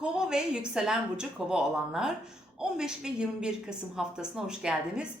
Kova ve yükselen burcu kova olanlar 15 ve 21 Kasım haftasına hoş geldiniz.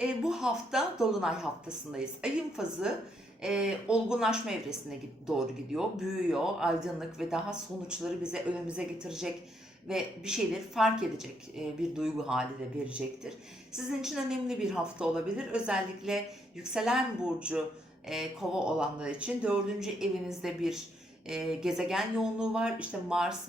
E, bu hafta Dolunay haftasındayız. Ayın fazı e, olgunlaşma evresine doğru gidiyor. Büyüyor, aydınlık ve daha sonuçları bize önümüze getirecek ve bir şeyleri fark edecek e, bir duygu hali de verecektir. Sizin için önemli bir hafta olabilir. Özellikle yükselen burcu e, kova olanlar için dördüncü evinizde bir e, gezegen yoğunluğu var. İşte Mars,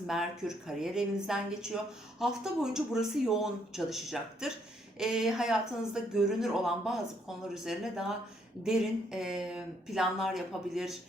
Merkür kariyer evinizden geçiyor. Hafta boyunca burası yoğun çalışacaktır. E, hayatınızda görünür olan bazı konular üzerine daha derin e, planlar yapabilir.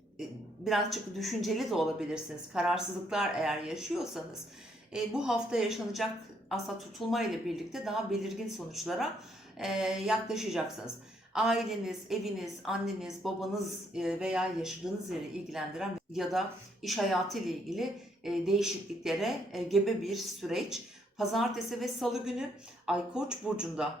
E, birazcık düşünceli de olabilirsiniz. Kararsızlıklar eğer yaşıyorsanız. E, bu hafta yaşanacak aslında tutulma ile birlikte daha belirgin sonuçlara e, yaklaşacaksınız aileniz, eviniz, anneniz, babanız e, veya yaşadığınız yeri ilgilendiren ya da iş hayatı ile ilgili e, değişikliklere e, gebe bir süreç. Pazartesi ve salı günü Ay Koç burcunda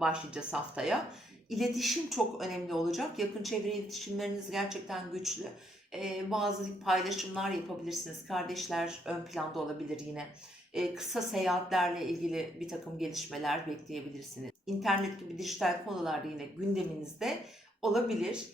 başlayacağız haftaya. İletişim çok önemli olacak. Yakın çevre iletişimleriniz gerçekten güçlü. Bazı paylaşımlar yapabilirsiniz. Kardeşler ön planda olabilir yine. Kısa seyahatlerle ilgili bir takım gelişmeler bekleyebilirsiniz. İnternet gibi dijital konular da yine gündeminizde olabilir.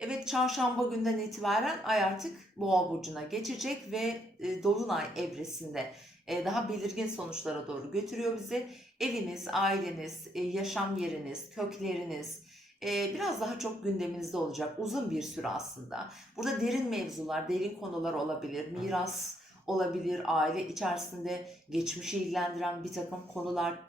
Evet çarşamba günden itibaren ay artık boğa burcuna geçecek ve dolunay evresinde daha belirgin sonuçlara doğru götürüyor bizi. Eviniz, aileniz, yaşam yeriniz, kökleriniz e, biraz daha çok gündeminizde olacak. Uzun bir süre aslında. Burada derin mevzular, derin konular olabilir. Miras olabilir, aile içerisinde geçmişi ilgilendiren bir takım konular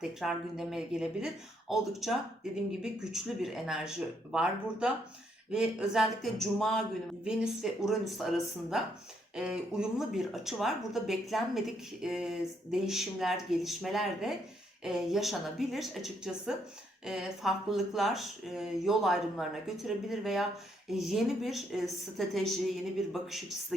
tekrar gündeme gelebilir. Oldukça dediğim gibi güçlü bir enerji var burada ve özellikle Cuma günü Venüs ve Uranüs arasında e, uyumlu bir açı var. Burada beklenmedik e, değişimler, gelişmeler de e, yaşanabilir açıkçası. E, farklılıklar e, yol ayrımlarına götürebilir veya e, yeni bir strateji, yeni bir bakış açısı da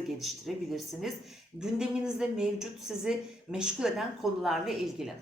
geliştirebilirsiniz. Gündeminizde mevcut sizi meşgul eden konularla ilgili.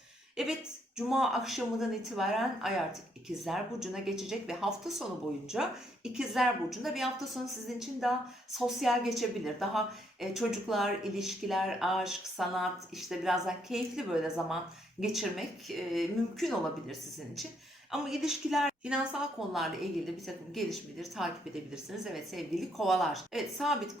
Evet, Cuma akşamından itibaren Ay artık İkizler Burcu'na geçecek ve hafta sonu boyunca İkizler Burcu'nda bir hafta sonu sizin için daha sosyal geçebilir. Daha çocuklar, ilişkiler, aşk, sanat, işte biraz daha keyifli böyle zaman geçirmek mümkün olabilir sizin için. Ama ilişkiler, finansal konularla ilgili de bir takım gelişmeleri takip edebilirsiniz. Evet sevgili kovalar. Evet sabit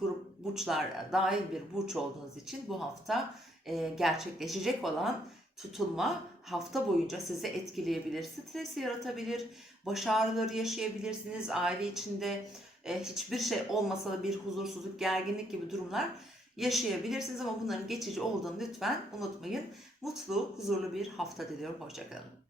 grup burçlar dahil bir burç olduğunuz için bu hafta e, gerçekleşecek olan tutulma hafta boyunca sizi etkileyebilir. Stres yaratabilir, baş ağrıları yaşayabilirsiniz. Aile içinde e, hiçbir şey olmasa da bir huzursuzluk, gerginlik gibi durumlar yaşayabilirsiniz. Ama bunların geçici olduğunu lütfen unutmayın. Mutlu, huzurlu bir hafta diliyorum. Hoşçakalın.